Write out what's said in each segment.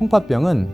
콩팥병은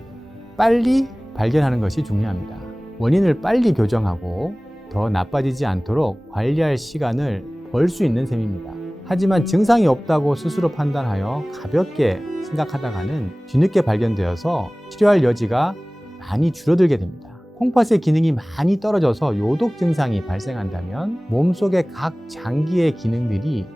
빨리 발견하는 것이 중요합니다. 원인을 빨리 교정하고 더 나빠지지 않도록 관리할 시간을 벌 수 있는 셈입니다. 하지만 증상이 없다고 스스로 판단하여 가볍게 생각하다가는 뒤늦게 발견되어서 치료할 여지가 많이 줄어들게 됩니다. 콩팥의 기능이 많이 떨어져서 요독 증상이 발생한다면 몸속의 각 장기의 기능들이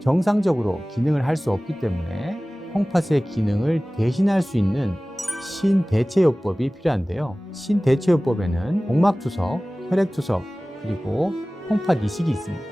정상적으로 기능을 할 수 없기 때문에 콩팥의 기능을 대신할 수 있는 신대체요법이 필요한데요. 신대체요법에는 복막투석, 혈액투석, 그리고 콩팥 이식이 있습니다.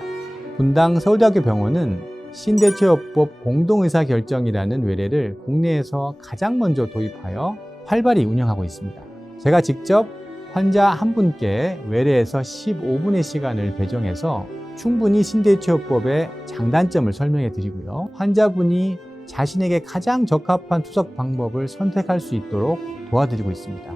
분당 서울대학교 병원은 신대체요법 공동의사결정이라는 외래를 국내에서 가장 먼저 도입하여 활발히 운영하고 있습니다. 제가 직접 환자 한 분께 외래에서 15분의 시간을 배정해서 충분히 신대체요법의 장단점을 설명해 드리고요. 환자분이 자신에게 가장 적합한 투석 방법을 선택할 수 있도록 도와드리고 있습니다.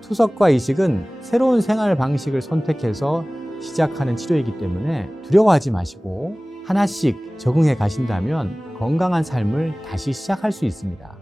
투석과 이식은 새로운 생활 방식을 선택해서 시작하는 치료이기 때문에 두려워하지 마시고 하나씩 적응해 가신다면 건강한 삶을 다시 시작할 수 있습니다.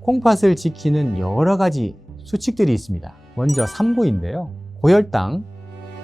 콩팥을 지키는 여러 가지 수칙들이 있습니다. 먼저 3고인데요. 고혈당,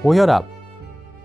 고혈압,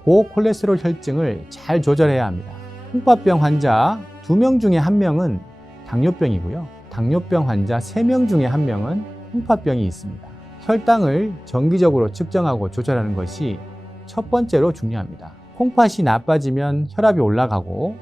고콜레스테롤 혈증을 잘 조절해야 합니다. 콩팥병 환자 2명 중에 1명은 당뇨병이고요. 당뇨병 환자 3명 중에 1명은 콩팥병이 있습니다. 혈당을 정기적으로 측정하고 조절하는 것이 첫 번째로 중요합니다. 콩팥이 나빠지면 혈압이 올라가고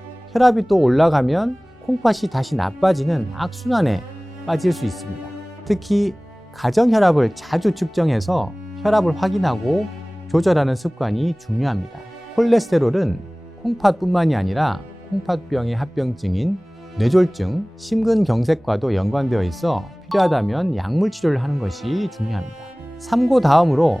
혈압이 또 올라가면 콩팥이 다시 나빠지는 악순환에 빠질 수 있습니다. 특히 가정 혈압을 자주 측정해서 혈압을 확인하고 조절하는 습관이 중요합니다. 콜레스테롤은 콩팥뿐만이 아니라 콩팥병의 합병증인 뇌졸중, 심근경색과도 연관되어 있어 필요하다면 약물 치료를 하는 것이 중요합니다. 3고 다음으로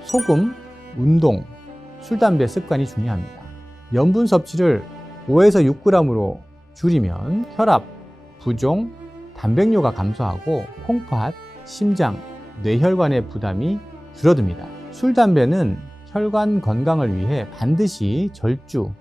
소금, 운동, 술, 담배 습관이 중요합니다. 염분 섭취를 5에서 6g으로 줄이면 혈압, 부종, 단백뇨가 감소하고 콩팥, 심장, 뇌혈관의 부담이 줄어듭니다. 술, 담배는 혈관 건강을 위해 반드시 절주,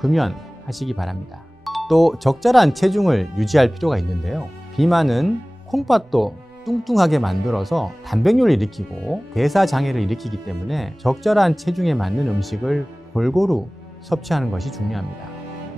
금연 하시기 바랍니다. 또 적절한 체중을 유지할 필요가 있는데요. 비만은 콩팥도 뚱뚱하게 만들어서 단백뇨를 일으키고 대사 장애를 일으키기 때문에 적절한 체중에 맞는 음식을 골고루 섭취하는 것이 중요합니다.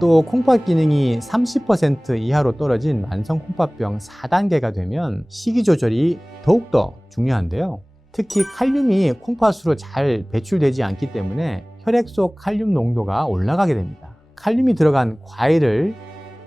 또 콩팥 기능이 30% 이하로 떨어진 만성 콩팥병 4단계가 되면 식이 조절이 더욱더 중요한데요. 특히 칼륨이 콩팥으로 잘 배출되지 않기 때문에 혈액 속 칼륨 농도가 올라가게 됩니다. 칼륨이 들어간 과일을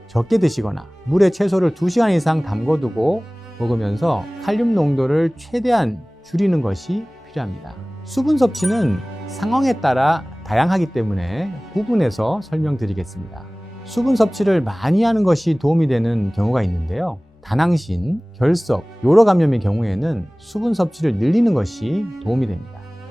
적게 드시거나 물에 채소를 2시간 이상 담궈두고 먹으면서 칼륨 농도를 최대한 줄이는 것이 필요합니다. 수분 섭취는 상황에 따라 다양하기 때문에 구분해서 설명드리겠습니다. 수분 섭취를 많이 하는 것이 도움이 되는 경우가 있는데요. 다낭신, 결석, 요로 감염의 경우에는 수분 섭취를 늘리는 것이 도움이 됩니다.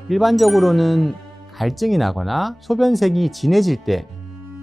일반적으로는 갈증이 나거나 소변색이 진해질 때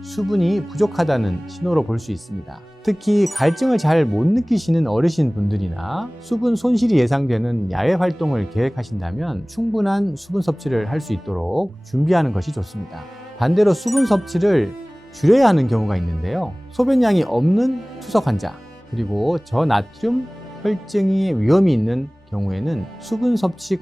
수분이 부족하다는 신호로 볼 수 있습니다. 특히 갈증을 잘 못 느끼시는 어르신 분들이나 수분 손실이 예상되는 야외 활동을 계획하신다면 충분한 수분 섭취를 할 수 있도록 준비하는 것이 좋습니다. 반대로 수분 섭취를 줄여야 하는 경우가 있는데요. 소변량이 없는 투석 환자, 그리고 저나트륨 혈증이 위험이 있는 경우에는 수분 섭취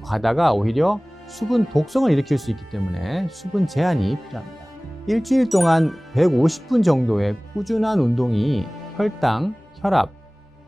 과다가 오히려 수분 독성을 일으킬 수 있기 때문에 수분 제한이 필요합니다. 일주일 동안 150분 정도의 꾸준한 운동이 혈당, 혈압,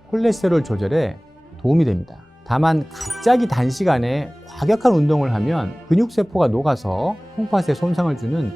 콜레스테롤 조절에 도움이 됩니다. 다만 갑자기 단시간에 과격한 운동을 하면 근육세포가 녹아서 콩팥에 손상을 주는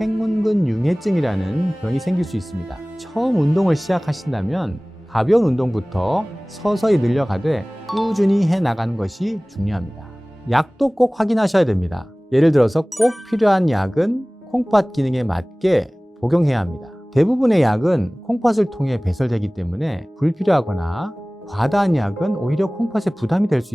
행운근 융해증이라는 병이 생길 수 있습니다. 처음 운동을 시작하신다면 가벼운 운동부터 서서히 늘려가되 꾸준히 해 나가는 것이 중요합니다. 약도 꼭 확인하셔야 됩니다. 예를 들어서 꼭 필요한 약은 콩팥 기능에 맞게 복용해야 합니다. 대부분의 약은 콩팥을 통해 배설되기 때문에 불필요하거나 과다한 약은 오히려 콩팥에 부담이 될 수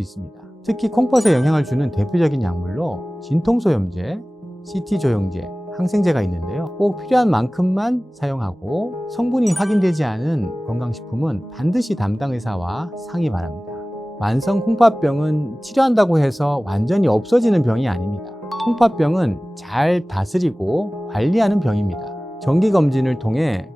있습니다. 특히 콩팥에 영향을 주는 대표적인 약물로 진통소염제, CT조영제, 항생제가 있는데요. 꼭 필요한 만큼만 사용하고 성분이 확인되지 않은 건강식품은 반드시 담당 의사와 상의 바랍니다. 만성 콩팥병은 치료한다고 해서 완전히 없어지는 병이 아닙니다. 콩팥병은 잘 다스리고 관리하는 병입니다. 정기검진을 통해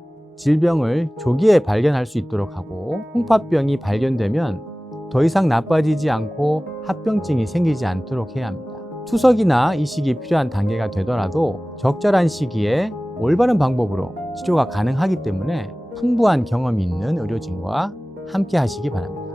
질병을 조기에 발견할 수 있도록 하고 홍파병이 발견되면 더 이상 나빠지지 않고 합병증이 생기지 않도록 해야 합니다. 투석이나 이식이 필요한 단계가 되더라도 적절한 시기에 올바른 방법으로 치료가 가능하기 때문에 풍부한 경험이 있는 의료진과 함께 하시기 바랍니다.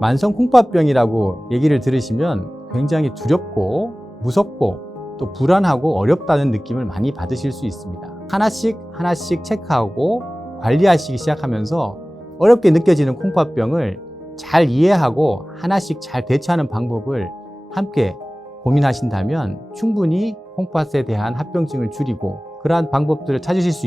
만성 콩팥병이라고 얘기를 들으시면 굉장히 두렵고 무섭고 또 불안하고 어렵다는 느낌을 많이 받으실 수 있습니다. 하나씩 하나씩 체크하고 관리하시기 시작하면서 어렵게 느껴지는 콩팥병을 잘 이해하고 하나씩 잘 대처하는 방법을 함께 고민하신다면 충분히 콩팥에 대한 합병증을 줄이고 그러한 방법들을 찾으실 수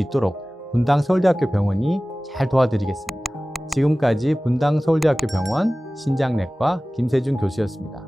있도록 분당 서울대학교 병원이 잘 도와드리겠습니다. 지금까지 분당 서울대학교 병원 신장내과 김세준 교수였습니다.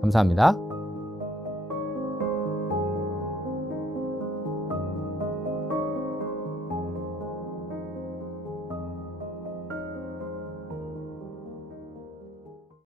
감사합니다.